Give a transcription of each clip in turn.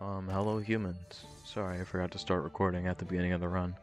Um, hello humans. Sorry, I forgot to start recording at the beginning of the run.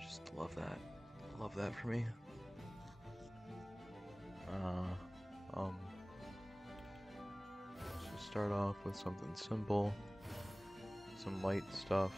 Just love that. Love that for me. Uh, um, let's just start off with something simple. Some light stuff.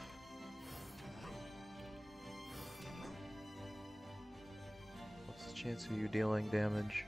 What's the chance of you dealing damage?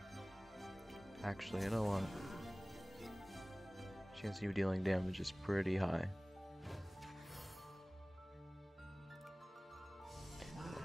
Actually, you know what? You dealing damage is pretty high.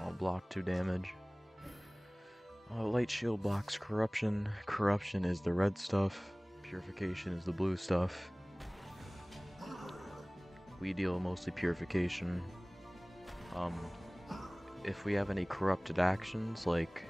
I'll block 2 damage. Uh, light shield blocks corruption. Corruption is the red stuff. Purification is the blue stuff. We deal mostly purification. Um, if we have any corrupted actions, like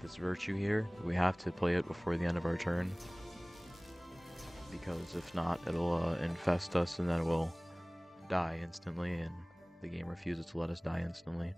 this virtue here, we have to play it before the end of our turn because if not, it'll uh, infest us and then we'll die instantly, and the game refuses to let us die instantly.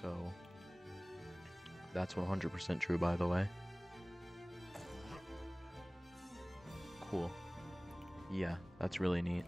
So, that's 100% true, by the way. Cool. Yeah, that's really neat.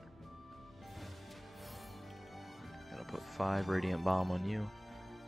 Gonna put 5 Radiant Bomb on you.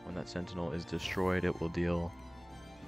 When that Sentinel is destroyed, it will deal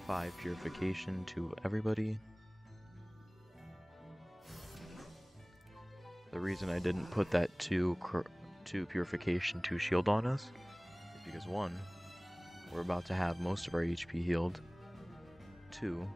5 Purification to everybody. The reason I didn't put that 2, two Purification 2 shield on us is because 1, we're about to have most of our HP healed. 2,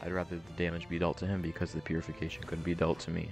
I'd rather the damage be dealt to him because the Purification couldn't be dealt to me.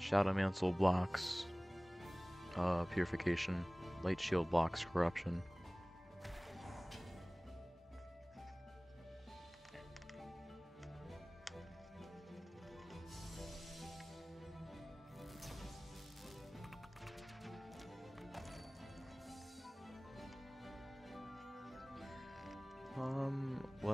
Shadowmantle blocks uh, Purification, Light Shield blocks Corruption.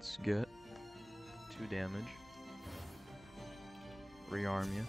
Let's get two damage. Rearm you.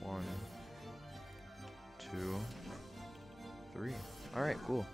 One, two, three. Alright, cool.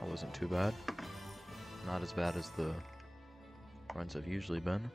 That wasn't too bad. Not as bad as the runs have usually been.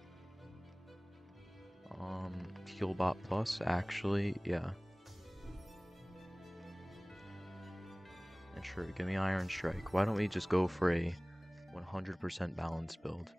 Um, Healbot Plus, actually, yeah. And sure, give me Iron Strike. Why don't we just go for a 100% balanced build?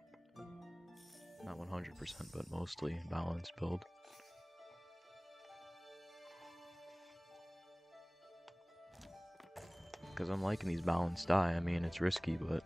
Not 100%, but mostly balanced build. Because I'm liking these balanced die. I mean, it's risky, but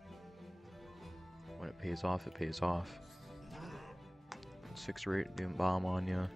when it pays off, it pays off. Six radiant bomb on you.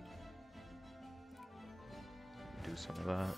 Do some of that.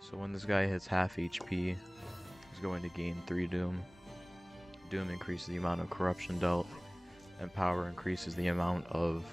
So when this guy hits half HP, he's going to gain 3 Doom. Doom increases the amount of corruption dealt, and power increases the amount of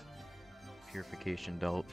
purification dealt.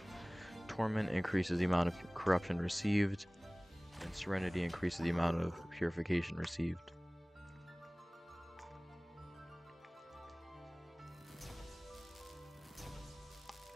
Torment increases the amount of corruption received, and Serenity increases the amount of purification received.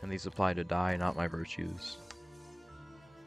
And these apply to die, not my virtues.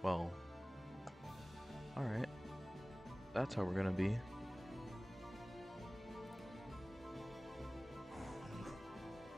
Well, alright. That's how we're gonna be.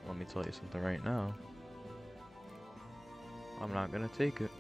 Let me tell you something right now. I'm not gonna take it.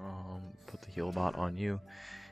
Um, put the heal bot on you.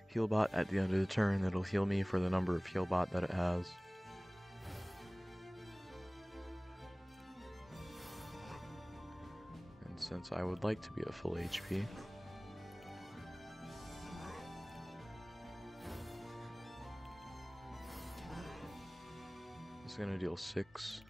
Heal bot at the end of the turn, it'll heal me for the number of heal bot that it has. Since I would like to be at full HP, it's gonna deal 6.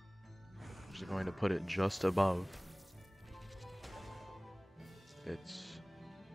I'm just going to put it just above its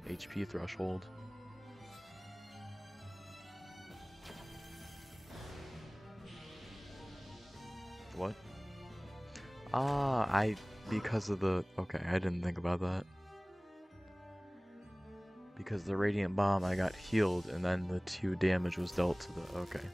HP threshold. What? Ah, I because of the okay, I didn't think about that. Because the radiant bomb I got healed and then the two damage was dealt to the okay.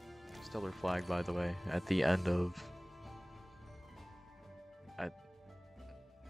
Stellar flag, by the way, at the end of at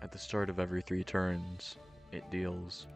at the start of every three turns, it deals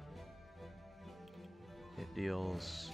it deals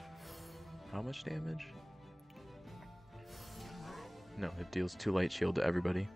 how much damage? No, it deals two light shield to everybody.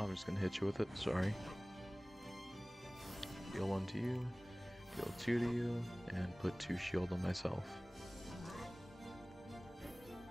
I'm just gonna hit you with it, sorry. Deal one to you, deal two to you, and put two shield on myself.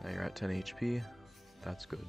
Now you're at 10 HP, that's good.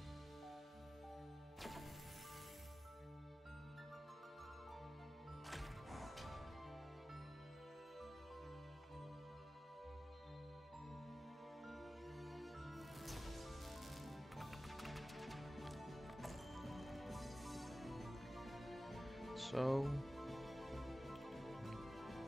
So,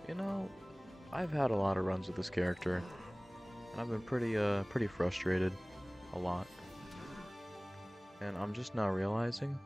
you know, I've had a lot of runs with this character, and I've been pretty, uh, pretty frustrated, a lot. And I'm just now realizing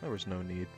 there was no need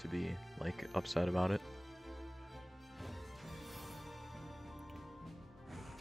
to be, like, upset about it.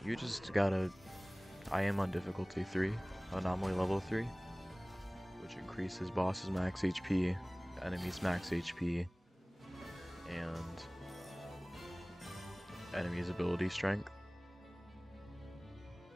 You just gotta... I am on difficulty 3, anomaly level 3, which increases boss's max HP, enemies max HP, and enemies ability strength.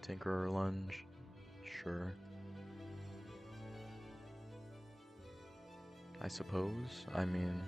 Tinkerer lunge, sure. I suppose. I mean,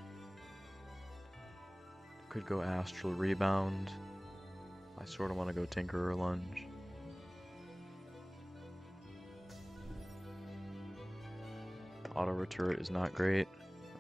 could go astral rebound. I sort of want to go Tinkerer lunge. Auto returret is not great.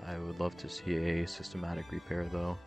I would love to see a systematic repair though.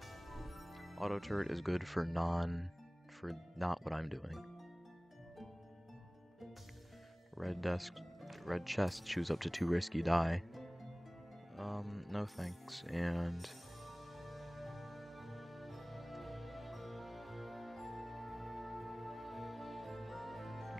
Auto turret is good for non for not what I'm doing. Red desk red chest choose up to two risky die. Um, no thanks. And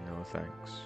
no thanks.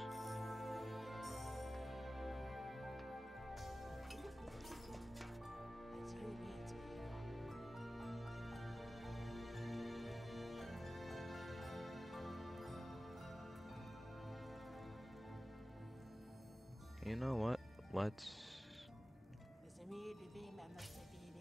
You know what? Let's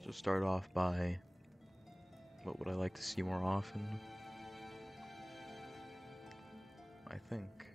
just start off by what would I like to see more often? I think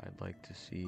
I'd like to see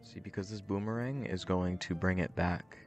see because this boomerang is going to bring it back.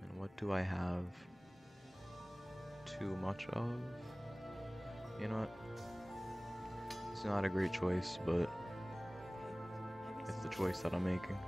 And what do I have too much of? You know what? It's not a great choice, but it's the choice that I'm making.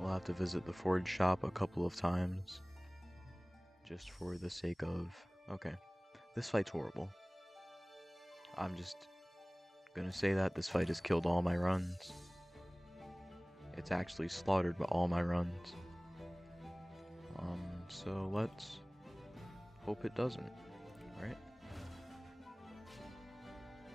I'll have to visit the Ford shop a couple of times. Just for the sake of... Okay. This fight's horrible. I'm just gonna say that this fight has killed all my runs. It's actually slaughtered by all my runs. Um, so let's hope it doesn't, right?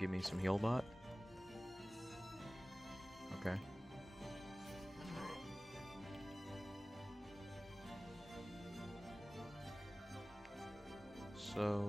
Give me some heal bot. Okay. So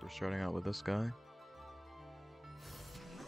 We're starting out with this guy.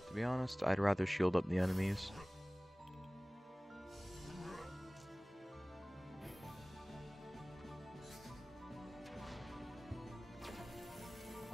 To be honest, I'd rather shield up the enemies.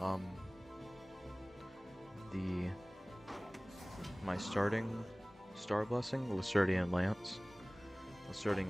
Um, the my starting star blessing, Lacertian Lance. Lacertian,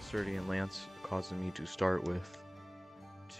Lacertian Lance causes me to start with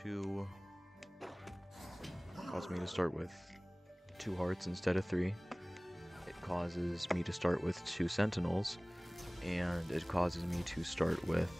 two caused me to start with two hearts instead of three. It causes me to start with two sentinels, and it causes me to start with...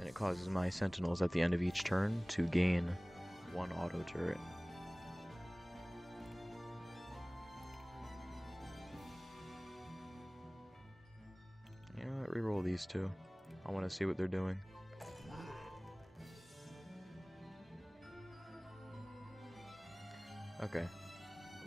And it causes my sentinels at the end of each turn to gain one auto turret. You know what, reroll these two. I want to see what they're doing. Okay.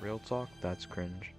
Real talk, that's cringe.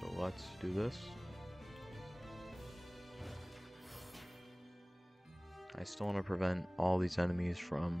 So let's do this. I still want to prevent all these enemies from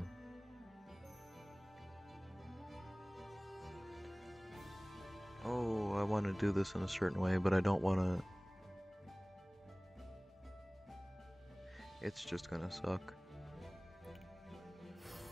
Oh, I want to do this in a certain way, but I don't want to It's just gonna suck.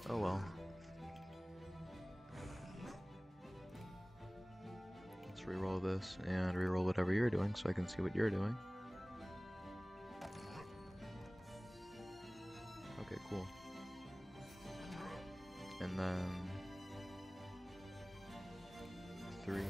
Oh well. Re-roll this and re-roll whatever you're doing so I can see what you're doing. Okay, cool. And then three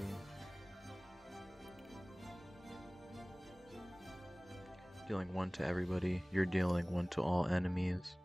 dealing one to everybody. You're dealing one to all enemies.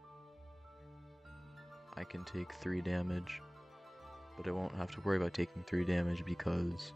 I can take three damage, but I won't have to worry about taking three damage because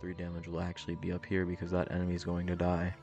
three damage will actually be up here because that enemy is going to die.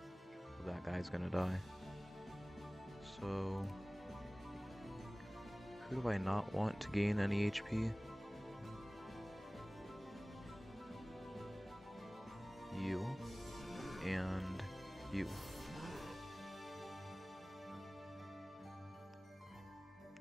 That guy's gonna die. So, who do I not want to gain any HP? You and you.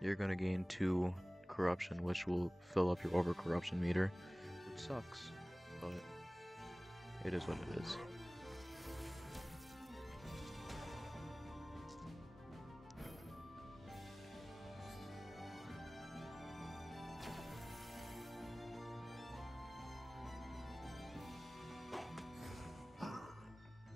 you're gonna gain two corruption, which will fill up your over corruption meter, which sucks, but it is what it is.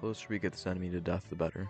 Closer we get this enemy to death, the better.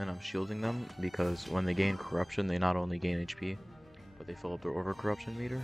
and I'm shielding them because when they gain corruption, they not only gain HP, they fill up their overcorruption meter.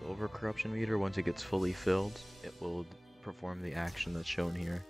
The overcorruption meter, once it gets fully filled, it will perform the action that's shown here.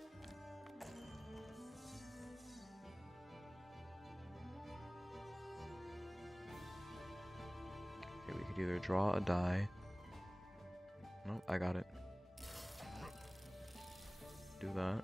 Okay, we could either draw a die. Nope, I got it. Do that.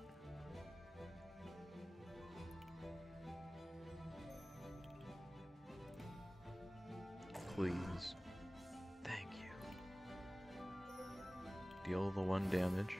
Please. Thank you. Deal the one damage.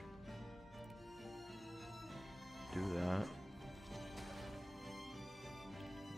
Do that.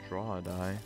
Draw a die.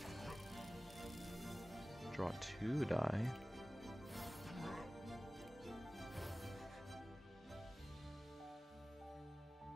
Draw two die.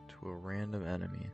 To a random enemy.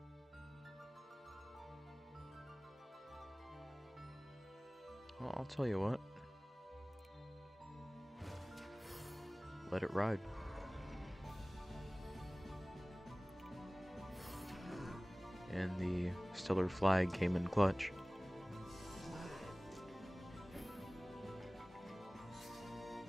Well, I'll tell you what. Let it ride. And the stellar flag came in clutch.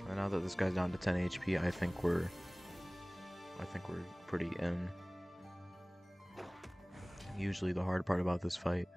And now that this guy's down to 10 HP, I think we're I think we're pretty in. Usually the hard part about this fight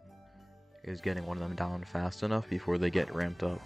is getting one of them down fast enough before they get ramped up.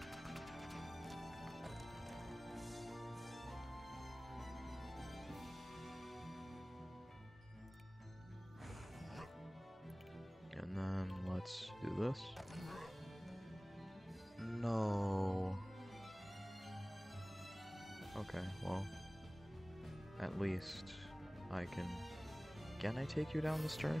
Take you down the stern?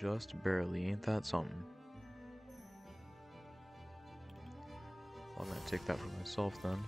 Just barely, ain't that something? I'm gonna take that for myself then.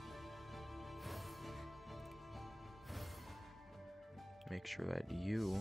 Make sure that you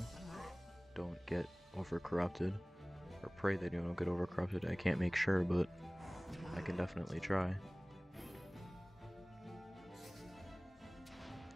don't get over corrupted. Or pray that you don't get over corrupted. I can't make sure, but I can definitely try.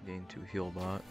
Gain 2 heal bot.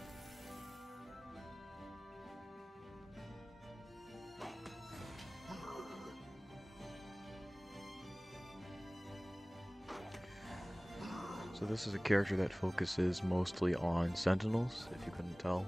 this is a character that focuses mostly on sentinels, if you couldn't tell.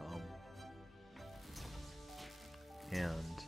Um, and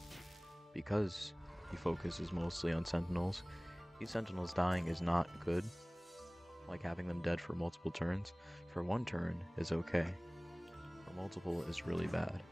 because he focuses mostly on sentinels, these sentinels dying is not good. Like having them dead for multiple turns. For one turn is okay. For multiple is really bad.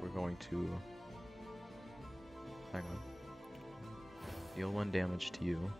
We're going to... Hang on deal one damage to you,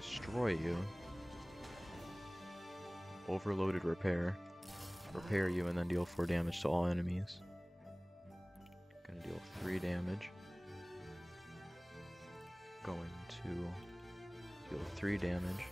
Destroy you. Overloaded repair. Repair you and then deal 4 damage to all enemies. Gonna deal 3 damage. Going to deal 3 damage.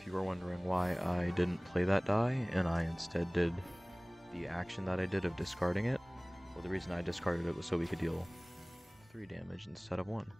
If you were wondering why I didn't play that die and I instead did the action that I did of discarding it, well the reason I discarded it was so we could deal 3 damage instead of 1.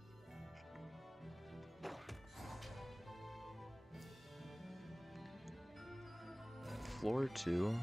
floor 2.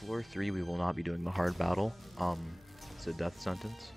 Floor 3 we will not be doing the hard battle. Um, it's a death sentence.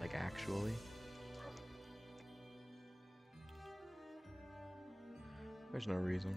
Like, actually. There's no reason.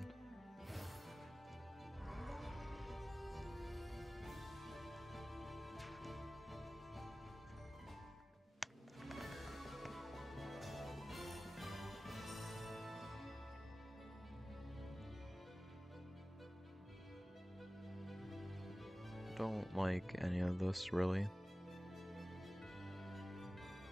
This really.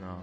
No.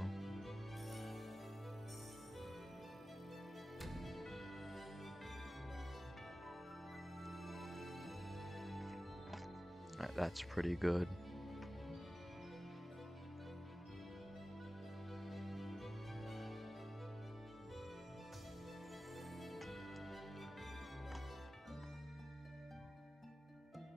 That's pretty good.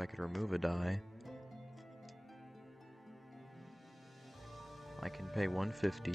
I could remove a die. I can pay 150.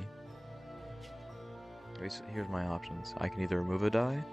Here's my options. I can either remove a die,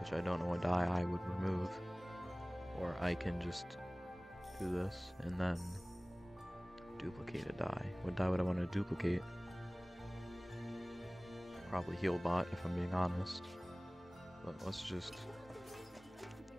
which I don't know what die I would remove, or I can just do this and then duplicate a die. What die would I want to duplicate? Probably Healbot, if I'm being honest. But let's just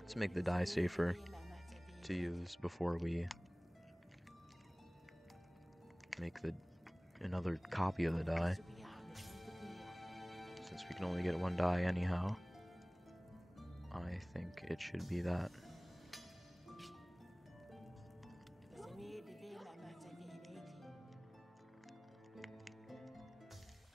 let's make the die safer to use before we make the another copy of the die. Since we can only get one die anyhow, I think it should be that.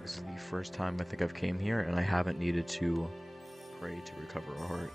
This is the first time I think I've came here and I haven't needed to pray to recover a heart.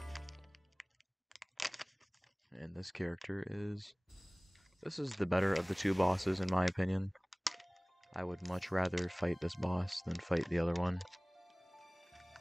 This character is... This is the better of the two bosses in my opinion. I would much rather fight this boss than fight the other one.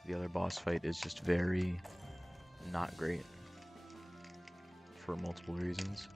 The other boss fight is just very not great for multiple reasons.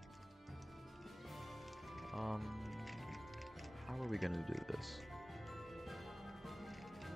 Um, how are we gonna do this?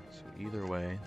So either way,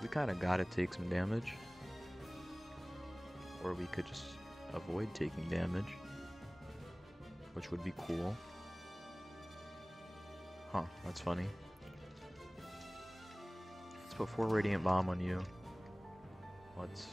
we kind of gotta take some damage. Or we could just avoid taking damage. Which would be cool. Huh, that's funny. Let's put 4 Radiant Bomb on you. Let's...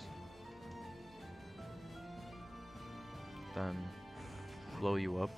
Then blow you up.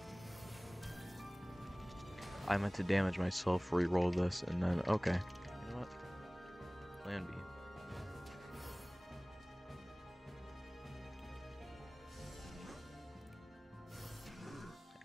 I meant to damage myself, re-roll this, and then, okay. You know what? Plan B.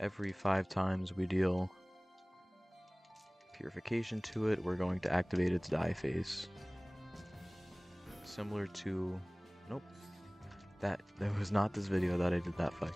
Every five times we deal purification to it, we're going to activate its die phase. Similar to... Nope. That, that was not this video that I did that fight.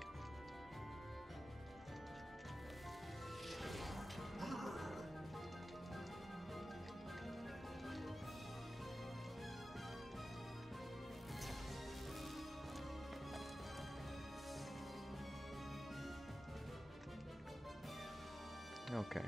Okay.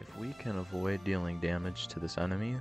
If we can avoid dealing damage to this enemy,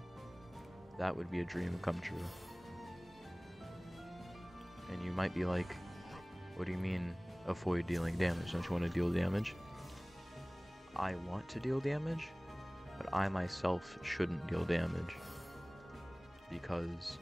that would be a dream come true. And you might be like, what do you mean avoid dealing damage? Don't you want to deal damage? I want to deal damage, but I myself shouldn't deal damage. Because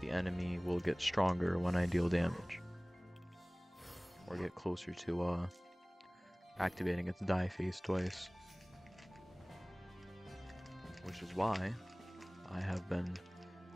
the enemy will get stronger when I deal damage. Or get closer to uh, activating its die phase twice. Which is why I have been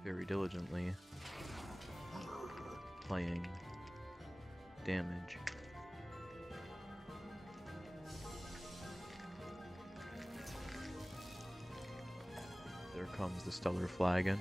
very diligently playing damage. There comes the Stellar Flagon.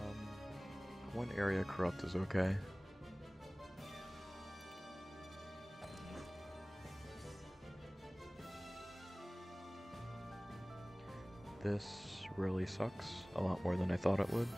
Um, one area corrupt is okay. This really sucks a lot more than I thought it would.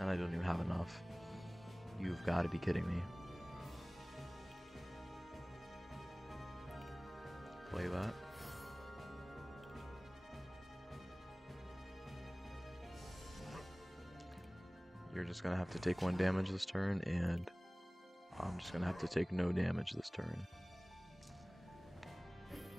And I don't even have enough. You've got to be kidding me. Play that. You're just gonna have to take one damage this turn, and I'm just gonna have to take no damage this turn.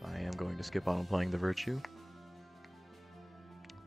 I am going to skip on playing the Virtue.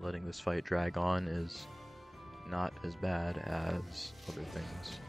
Letting this fight drag on is not as bad as other things.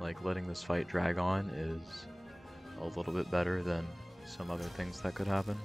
Like, letting this fight drag on is a little bit better than some other things that could happen.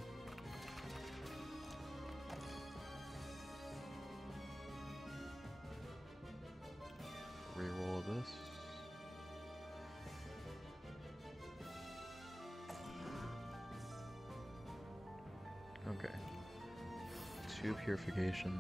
Purification.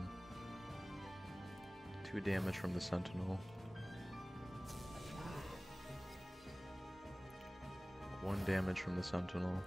Two damage from the sentinel. One damage from the sentinel.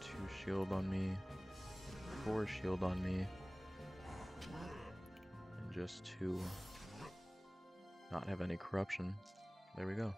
Two shield on me. Four shield on me. And just two not have any corruption. There we go.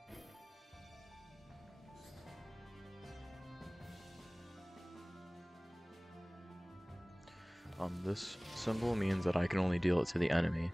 Um, this symbol means that I can only deal it to the enemy.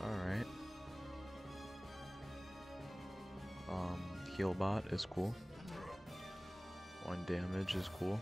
Alright. Um, Healbot is cool. One damage is cool.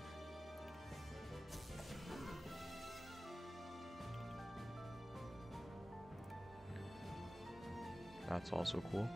That's also cool.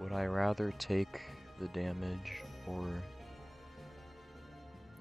Would I rather take the damage or...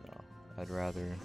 No, I'd rather...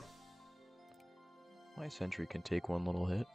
My sentry can take one little hit.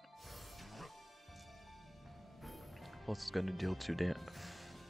Plus it's going to deal two, da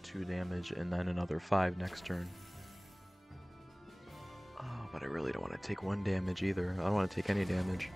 two damage and then another five next turn. To take one damage either. I don't want to take any damage.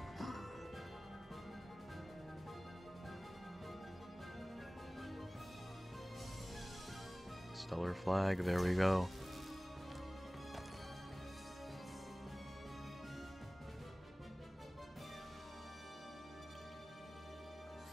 Stellar flag, there we go.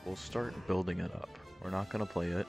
We'll start building it up. We're not gonna play it.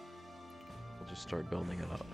We'll just start building it up.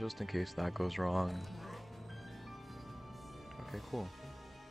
Just in case that goes wrong. Okay, cool.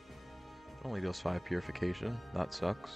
It only deals 5 purification. That sucks.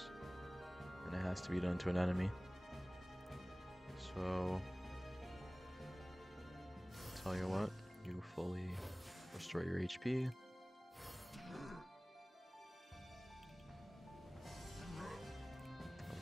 And it has to be done to an enemy. So... Tell you what, you fully restore your HP.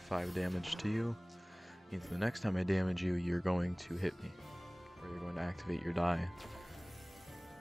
Five damage to you. Means the next time I damage you, you're going to hit me activate your die.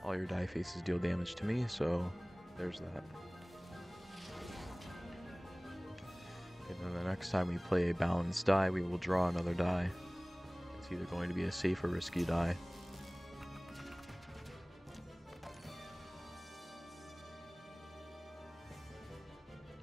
All your die faces deal damage to me, so there's that. And then the next time we play a balanced die, we will draw another die. It's either going to be a safe or risky die.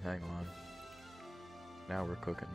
Hang on. Now we're cooking.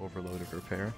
Overload of repair.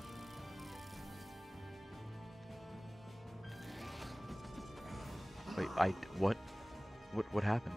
Wait, I what? What what happened?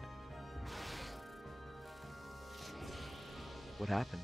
What happened?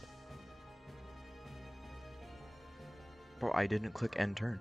Bro, I didn't click end turn.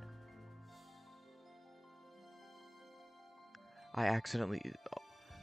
I accidentally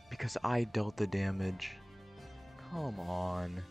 because I dealt the damage. Come on.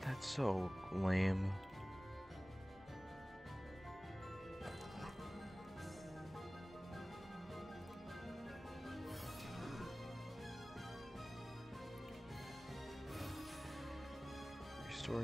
That's so lame.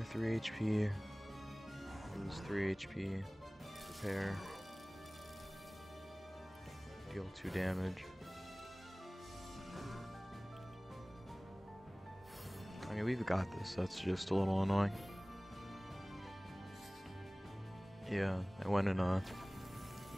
Restore 3 HP. Lose 3 HP. Repair. Deal 2 damage. I mean, we've got this. That's just a little annoying. Yeah, I went in uh,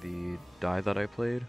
the die that I played.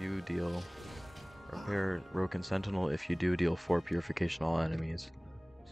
You deal repair Broken Sentinel if you do deal 4 purification all enemies.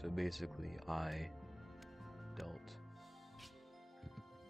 So basically, I dealt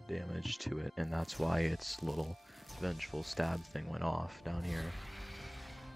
damage to it, and that's why its little vengeful stab thing went off down here.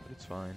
But it's fine.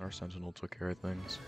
Our sentinel took care of things.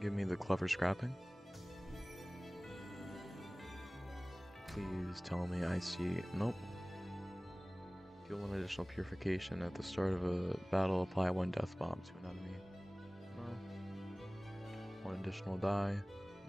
Give me the clever scrapping. Please tell me I see. Nope. Deal one additional purification at the start of a battle. Apply one death bomb to an enemy. No. One additional die.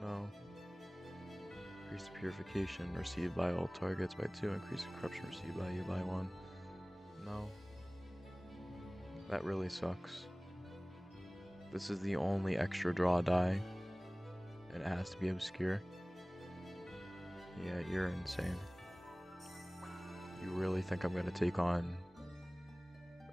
No. Increase the purification received by all targets by two. Increase the corruption received by you by one. No. That really sucks. This is the only extra draw die. And it has to be obscure. Yeah, you're insane. You really think I'm gonna take on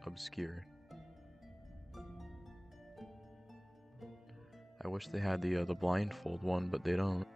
obscure? I wish they had the uh, the blindfold one, but they don't.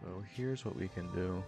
So here's what we can do.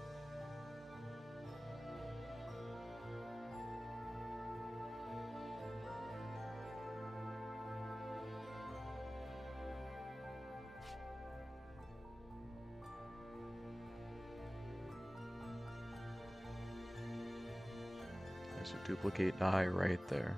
Duplicate die right there.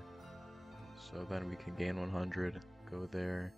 So then we can gain 100, go there,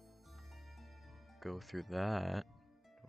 go through that,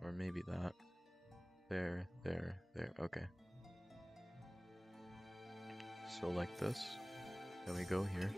or maybe that. There, there, there, okay. So like this, then we go here.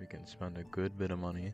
We can spend a good bit of money.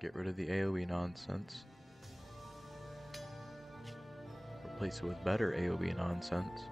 Get rid of the AoE nonsense. Replace it with better AoE nonsense.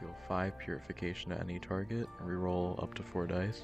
Deal 5 purification to any target, reroll up to 4 dice.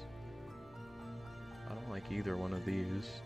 I don't like either one of these.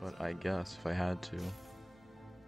But I guess if I had to,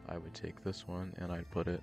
I would take this one and I'd put it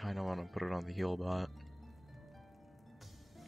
kind of want to put it on the heal bot.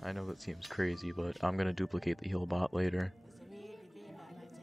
I know that seems crazy, but I'm going to duplicate the heal bot later.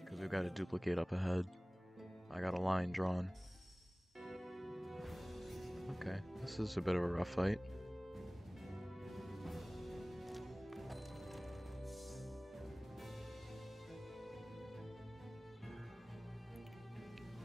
Because we've got to duplicate up ahead. I got a line drawn. Okay, this is a bit of a rough fight.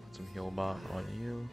Put some heal bot on you.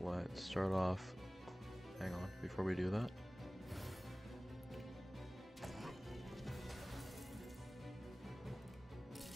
Let's start off. Hang on, before we do that.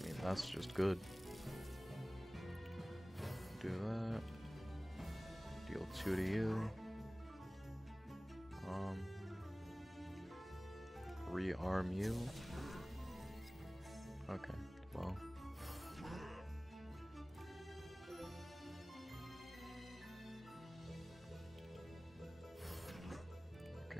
I mean, That's just good. Do that. Deal two to you. Um, rearm you. Okay,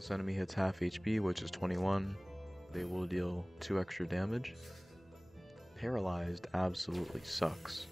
this enemy hits half HP, which is 21, they will deal 2 extra damage. Paralyzed absolutely sucks.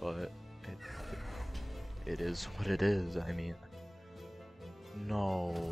But it, it is what it is, I mean. No.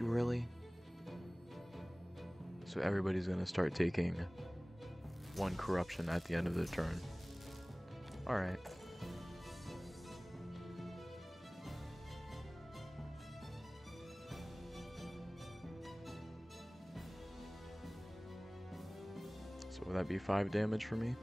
Really? So everybody's gonna start taking one corruption at the end of the turn. Alright. Would that be five damage for me?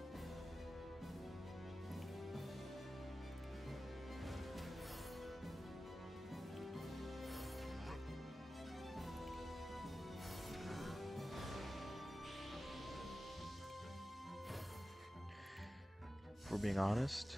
We're being honest,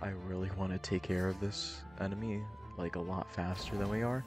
I really want to take care of this enemy like a lot faster than we are.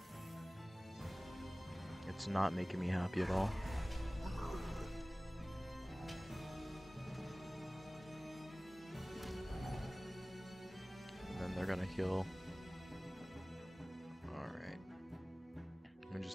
It's not making me happy at all.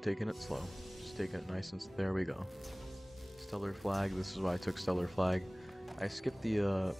Taking it slow. Just taking it nice and there we go. Stellar flag, this is why I took stellar flag. I skipped the uh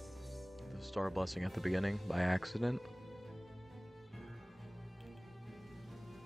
the star blessing at the beginning by accident.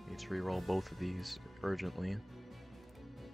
Need to reroll both of these urgently.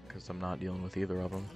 Because I'm not dealing with either of them.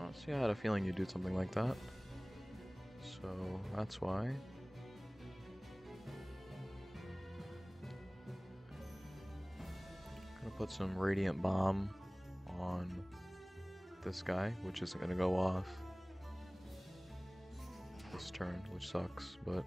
Oh, see, I had a feeling you'd do something like that. So, that's why. Put some Radiant Bomb on this guy, which isn't gonna go off this turn, which sucks, but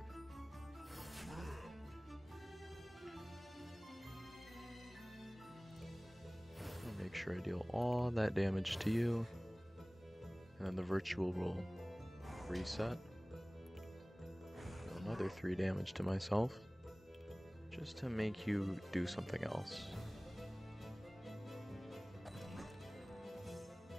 I'll make sure I deal all that damage to you. And then the virtual will reset. Another three damage to myself. Just to make you do something else.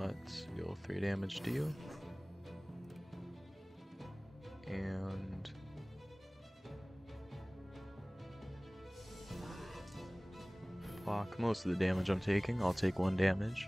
Let's deal three damage to you. And block most of the damage I'm taking. I'll take one damage.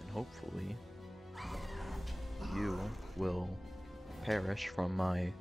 And hopefully you will perish from my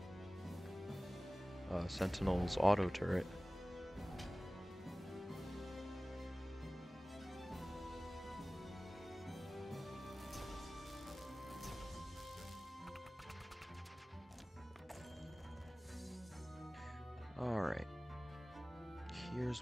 uh, Sentinel's auto turret.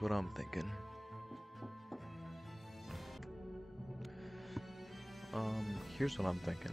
Here's what I'm thinking. Um, here's what I'm thinking.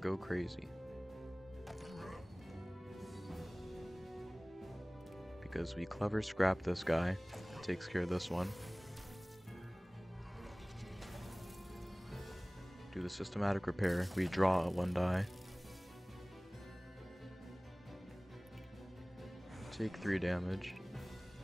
Go crazy. Because we clever scrap this guy, takes care of this one. Do the systematic repair, we draw a one die. Take three damage,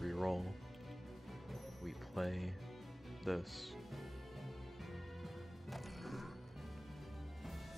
reroll. We play this.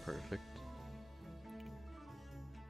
Perfect.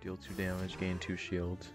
Deal two damage, gain two shields.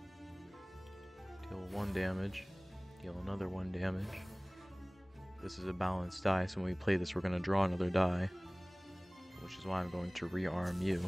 Deal one damage, deal another one damage. This is a balanced die, so when we play this, we're gonna draw another die. Which is why I'm going to rearm you.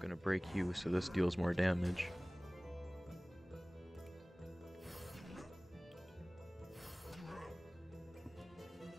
Gonna break you, so this deals more damage.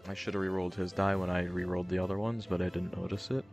I should have rerolled his die when I rerolled the other ones, but I didn't notice it.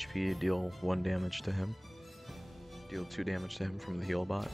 HP, deal 1 damage to him. Deal 2 damage to him from the heal bot.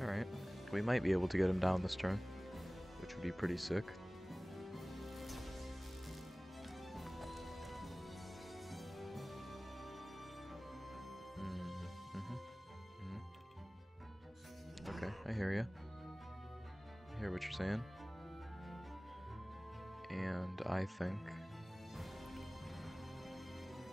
Alright, we might be able to get him down this turn, which would be pretty sick.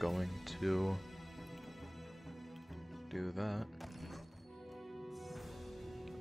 Going to do that.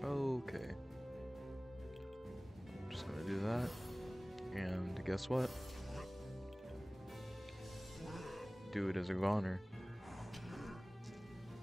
Okay. I'm Just gonna do that. And guess what? Do it as a goner.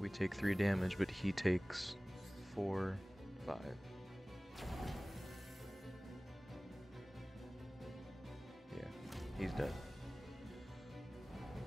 We take 3 damage, but he takes 4, 5. Yeah, he's dead.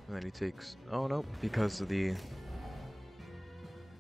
And then he takes. Oh no, because of the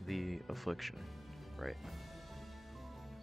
the affliction, right?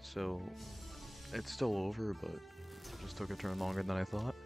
So it's still over, but it just took a turn longer than I thought.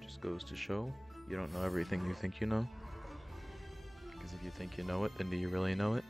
Just goes to show you don't know everything you think you know. Because if you think you know it, then do you really know it?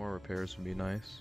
More repairs would be nice.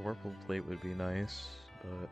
Vorpal plate would be nice, but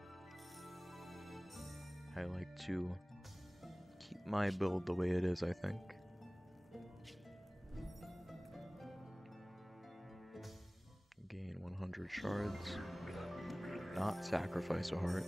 I like to keep my build the way it is, I think. Gain 100 shards. Not sacrifice a heart.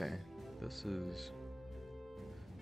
Okay, this is...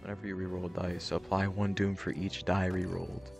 Whenever you reroll dice, apply one doom for each die rerolled.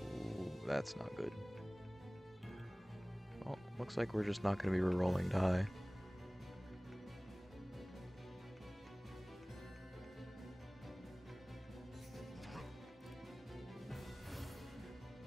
Ooh, that's not good. Well, looks like we're just not going to be rerolling die.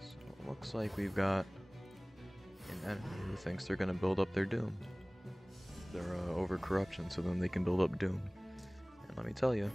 So, looks like we've got an enemy who thinks they're going to build up their doom. They're uh, over corruption, so then they can build up doom. And let me tell you,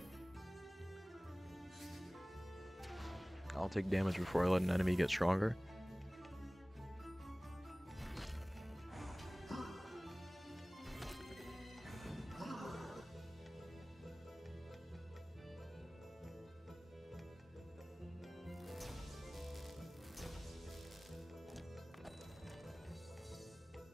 I'll take damage before I let an enemy get stronger.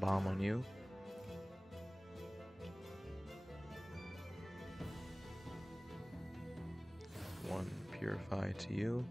Bomb on you. One purify to you.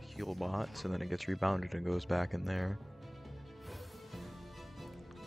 Heal bot, so then it gets rebounded and goes back in there.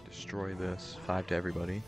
Destroy this. Five to everybody.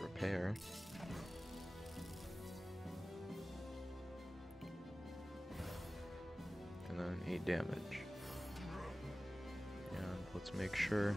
Repair. Damage. And let's make sure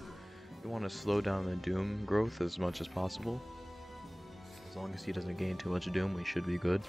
we want to slow down the Doom growth as much as possible. As long as he doesn't gain too much Doom, we should be good.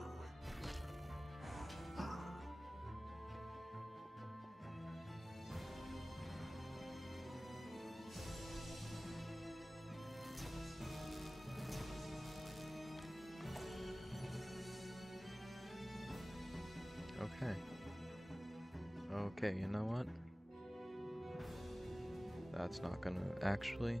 Actually.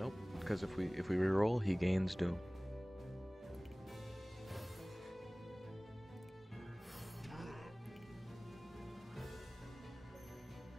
Nope, because if we if we reroll, he gains doom.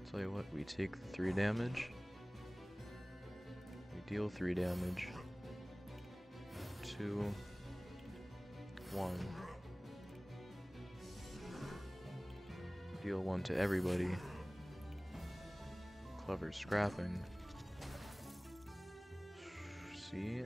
Tell you what, we take three damage. We deal three damage. Two. One. Deal one to everybody. Clever scrapping. See,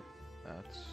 that's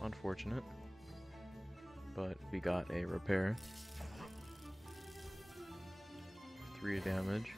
unfortunate. But we got a repair. Three damage.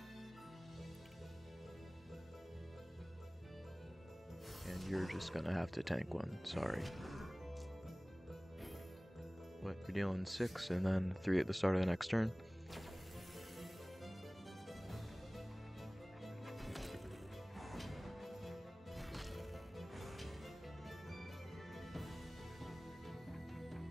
And you're just gonna have to tank one, sorry. What, you're dealing six and then three at the start of the next turn?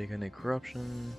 Take any corruption.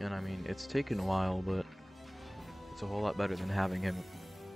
And I mean, it's taken a while, but it's a whole lot better than having him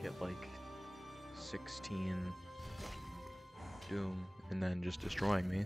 get like 16 Doom and then just destroying me.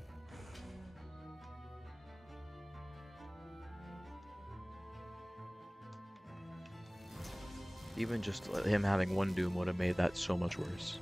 Even just uh, him having one Doom would have made that so much worse.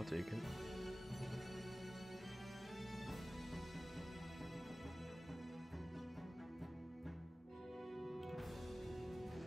I'll take it.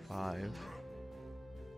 Five.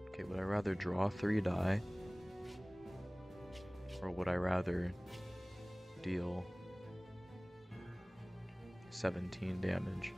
Okay, would I rather draw three die? Or would I rather deal 17 damage?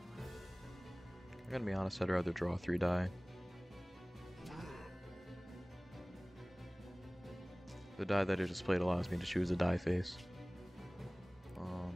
I'm gonna be honest, I'd rather draw three die. The die that I just played allows me to choose a die face. Um,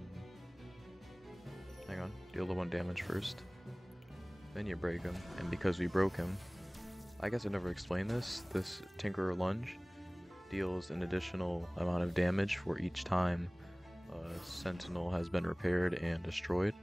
hang on, deal the one damage first. Then you break him, and because we broke him, I guess I never explained this, this Tinkerer Lunge deals an additional amount of damage for each time a Sentinel has been repaired and destroyed.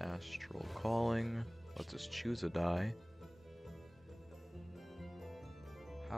Astral Calling lets us just choose a die.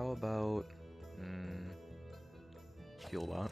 How about mm, Healbot?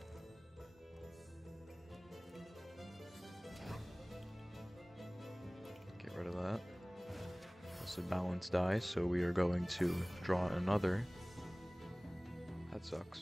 Get rid of that. That's a balanced die, so we are going to draw another. That sucks.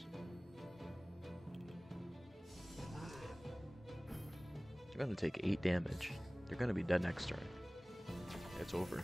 You're gonna take 8 damage. You're gonna be dead next turn. It's over.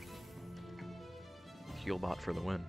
Healbot for the win.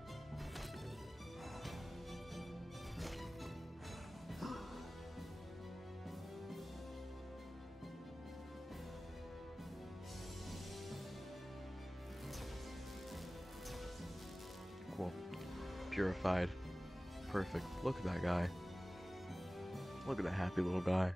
Happy little guy.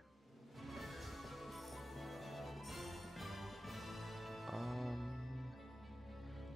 Um,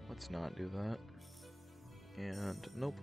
let's not do that. And nope.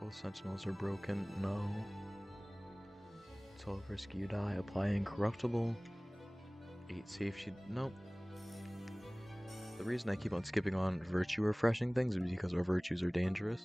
Both sentinels are broken. No. 12 risky you die. Apply incorruptible. 8 safe shield. Nope. The reason I keep on skipping on virtue refreshing things is because our virtues are dangerous.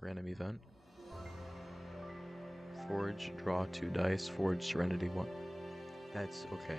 Random event. Forge, draw two dice, forge serenity one. That's okay.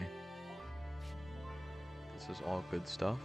This is all good stuff.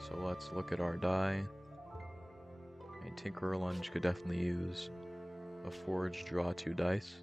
So let's look at our die. A Tinkerer Lunge could definitely use a Forge, draw two dice.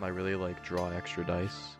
I really like draw extra dice.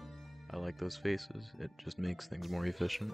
I like those faces. It just makes things more efficient.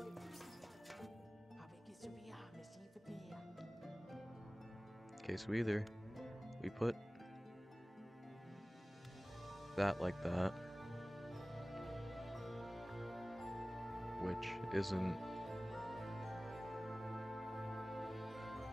Okay, so either we put that like that, which isn't.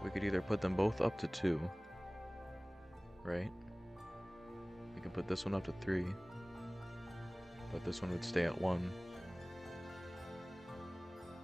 We could either put them both up to two, right? Put this one up to three, but this one would stay at one.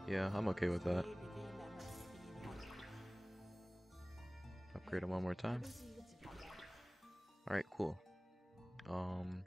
Yeah, I'm okay with that. upgrade him one more time. Alright, cool. Um,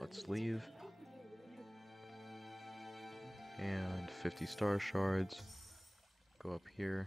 let's leave. And 50 star shards. Go up here.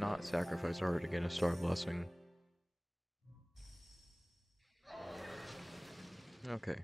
Not sacrifice art to get a star blessing. Okay.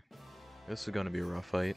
This is gonna be a rough fight.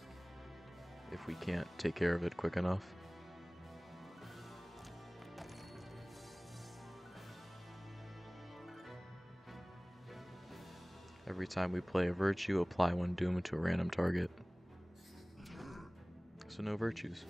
If we can't take care of it quick enough. Every time we play a virtue, apply one doom to a random target. So no virtues.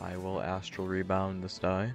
I will astral rebound this die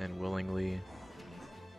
and willingly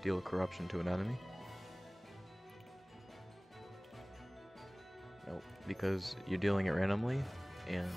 deal corruption to an enemy. Nope, because you're dealing it randomly and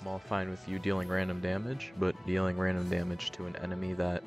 I'm all fine with you dealing random damage, but dealing random damage to an enemy that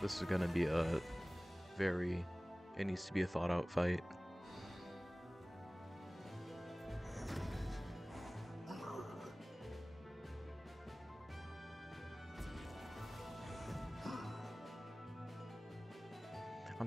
this is gonna be a very it needs to be a thought out fight.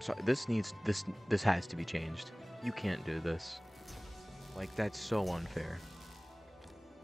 I'm sorry, this needs this this has to be changed. You can't do this. Like that's so unfair.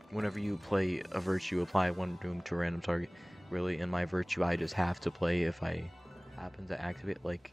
Whenever you play a virtue, apply one doom to a random target. Really, in my virtue, I just have to play if I happen to activate. Like,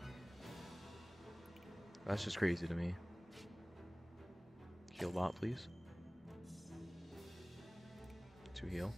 that's just crazy to me. Heal bot, please. To heal.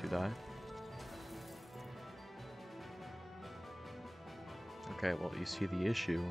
Two die. Okay, well, you see the issue.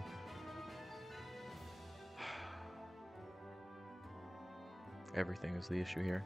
Everything is the issue here.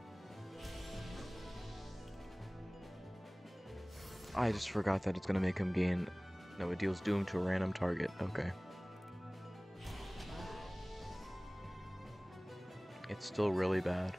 I just forgot that it's gonna make him gain... No, it deals doom to a random target. Okay. It's still really bad.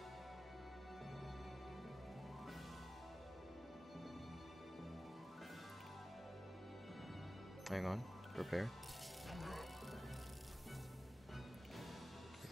Hang on. Prepare.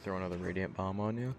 Throw another Radiant Bomb on you.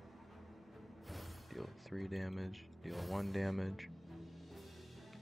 Deal 3 damage. Deal 1 damage.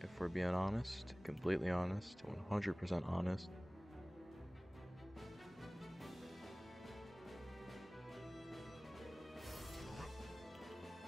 If we're being honest, completely honest, 100% honest.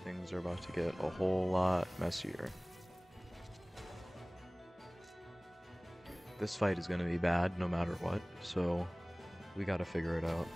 Things are about to get a whole lot messier. This fight is going to be bad no matter what, so we got to figure it out.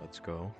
Let's go.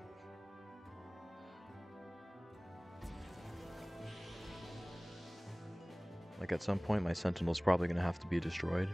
Like at some point my sentinel's probably gonna have to be destroyed.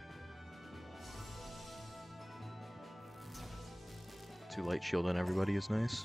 Two light shield on everybody is nice.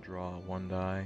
Draw one die.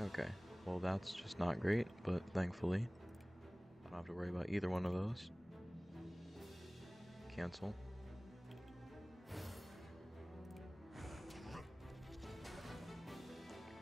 Okay, well that's just not great, but thankfully I don't have to worry about either one of those. Cancel.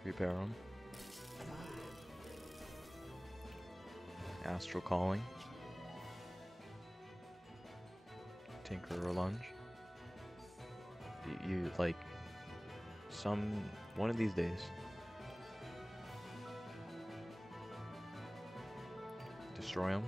Repair them. Astral Calling. Tinker or Lunge. You, you, like, some, one of these days. Destroy them.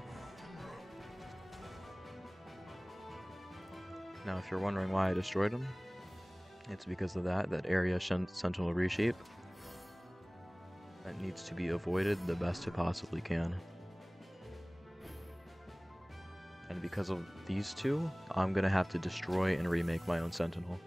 Now, if you're wondering why I destroyed them, it's because of that, that area sentinel reshape needs to be avoided the best it possibly can. And And because of these two, I'm gonna have to destroy and remake my own Sentinel.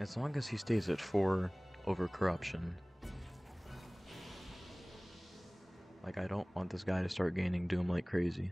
As long as he stays at 4 over corruption. Like, I don't want this guy to start gaining Doom like crazy.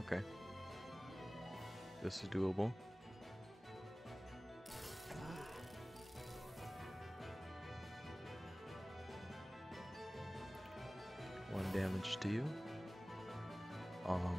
Okay. This is doable. One damage to you. Um,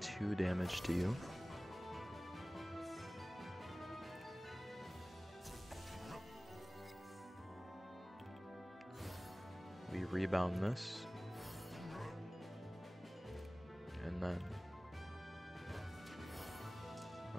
two damage to you. We rebound this. And then...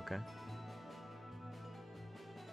Okay.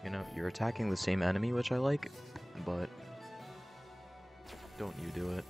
You know, you're attacking the same enemy, which I like, but don't you do it.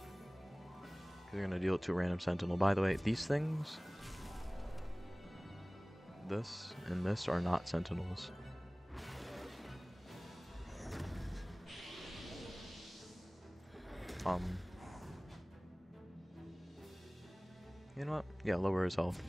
You're to deal it to a random sentinel. By the way, these things, this and this are not sentinels. Um, you know what? Yeah, lower his health.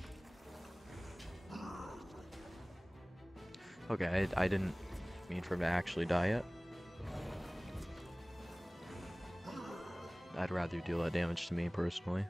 Okay, I, I didn't mean for him to actually die yet. I'd rather you deal that damage to me personally.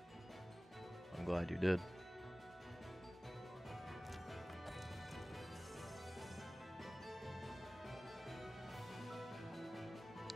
I'm glad you did.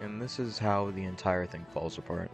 And this is how the entire thing falls apart.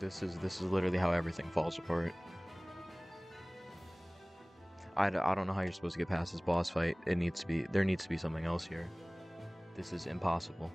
This is this is literally how everything falls apart. I I don't know how you're supposed to get past this boss fight. It needs to be there needs to be something else here. This is impossible.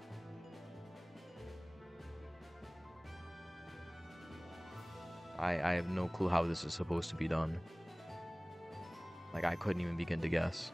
I, I have no clue how this is supposed to be done. Like I couldn't even begin to guess.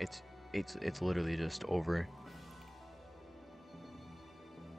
It's it's it's literally just over.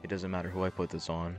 It doesn't matter who I put this on.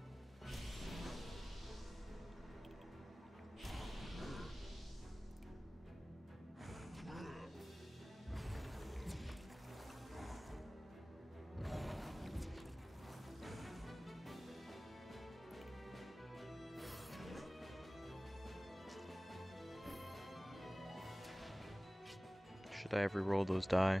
Should I ever roll those die?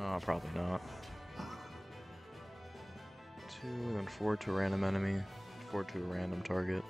Oh, probably not. Two, and then four to a random enemy, four to a random target.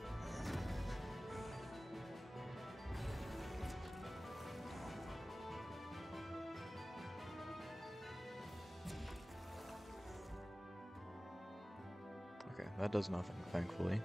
Okay, that does nothing, thankfully.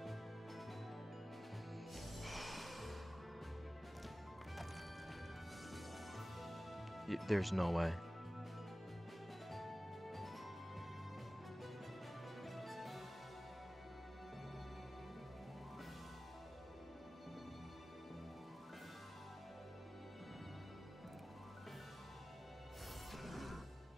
There's no way.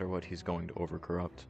Matter what, he's going to overcorrupt.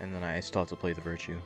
And then I still have to play the virtue.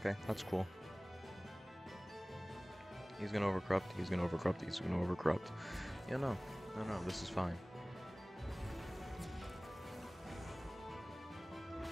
Okay, that's cool. He's gonna overcorrupt, he's gonna overcorrupt, he's gonna overcorrupt. Yeah, no. No, no, this is fine.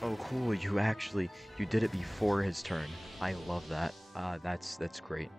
Oh, cool, you actually, you did it before his turn. I love that. Uh, that's, that's great.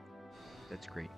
That's great.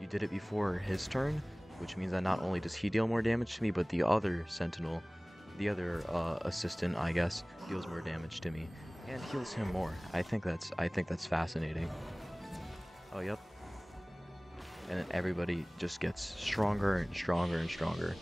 You did it before his turn, which means that not only does he deal more damage to me, but the other sentinel, the other uh, assistant, I guess, deals more damage to me and heals him more. I think that's I think that's fascinating. Oh, yep. And then everybody just gets stronger and stronger and stronger.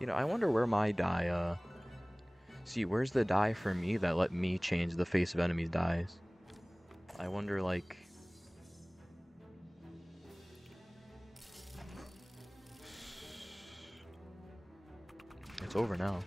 You know, I wonder where my die, uh... See, where's the die for me that let me change the face of enemies' dies? I wonder, like... It's over now.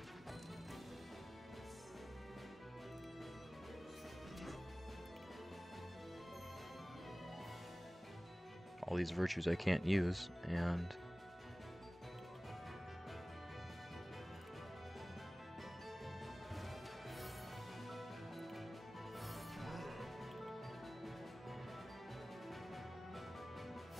All these virtues I can't use, and...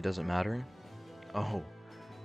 it doesn't matter? Oh,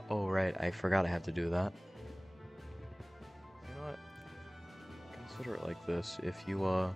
oh right, I forgot I have to do that. You know what? Consider it like this, if you, uh,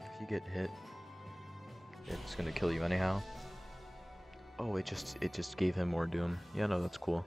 if you get hit, it's gonna kill you anyhow. Oh, it just, it just gave him more doom. Yeah, no, that's cool.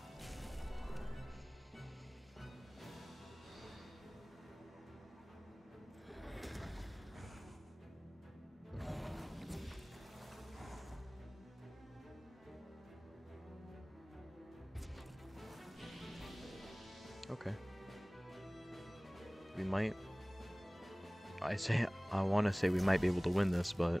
Say we might be able to win this, but...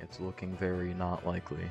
It's looking very not likely.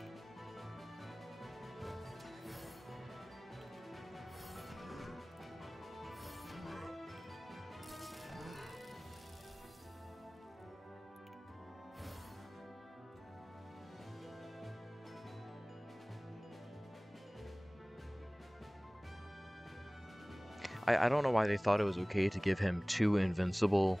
I, I don't know why they thought it was okay to give him two invincible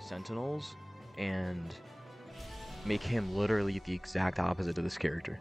sentinels and make him literally the exact opposite of this character.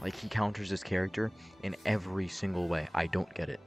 Like he counters this character in every single way. I don't get it.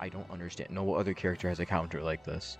I don't understand. No other character has a counter like this.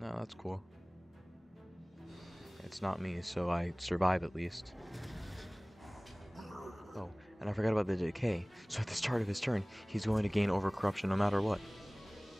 No, that's cool. It's not me, so I survive at least. And I forgot about the decay. So at the start of his turn, he's going to gain over corruption no matter what.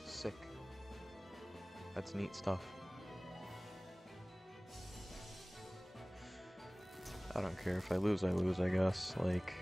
Sick. That's neat stuff. I don't care. If I lose, I lose, I guess. Like...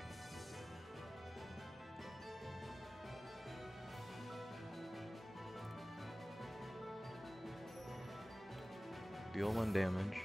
Deal one damage.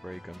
Break him.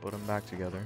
Put them back together.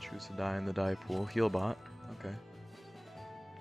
Choose a die in the die pool. Heal bot. Okay.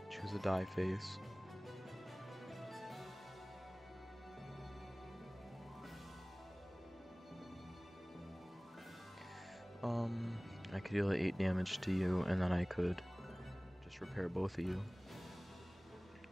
Choose a die face. Um, I could deal 8 damage to you, and then I could just repair both of you.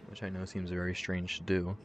Which I know seems very strange to do,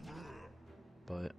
but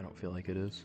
I don't feel like it is.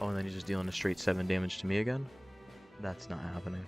Oh, and then he's just dealing a straight 7 damage to me again? That's not happening.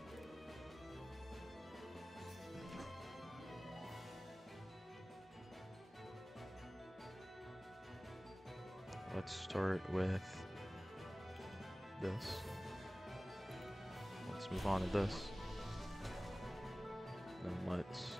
Let's start with this. Let's move on to this. Then let's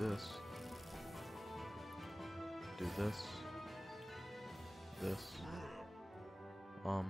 this. Do this. This. Um.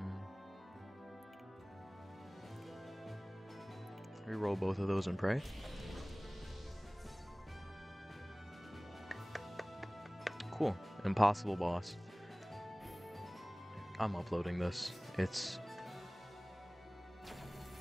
Reroll both of those and pray. Cool. Impossible boss. I'm uploading this. It's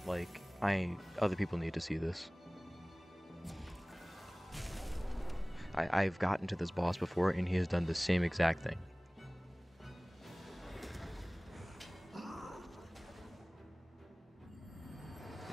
like I other people need to see this. I, I've gotten to this boss before and he has done the same exact thing.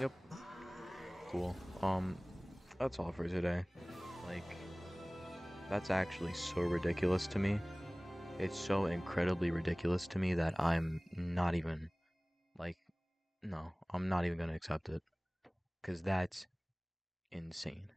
Yep. Cool. Um, that's all for today. Like, That's actually so ridiculous to me. It's so incredibly ridiculous to me that I'm not even like no, I'm not even to accept it cuz that's insane.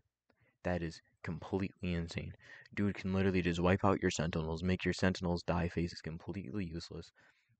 That is completely insane. Dude can literally just wipe out your sentinels, make your sentinels die faces completely useless.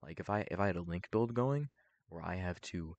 Like if I if I had a link build going where I have to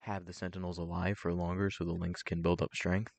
have the sentinels alive for longer so the links can build up strength,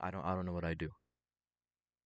I don't I don't know what I'd do.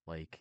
Like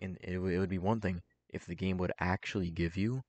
and it, it would be one thing if the game would actually give you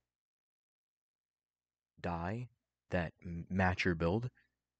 die that match your build,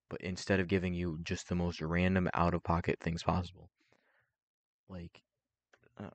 but instead of giving you just the most random out of pocket things possible. Like, uh,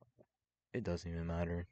it doesn't even matter.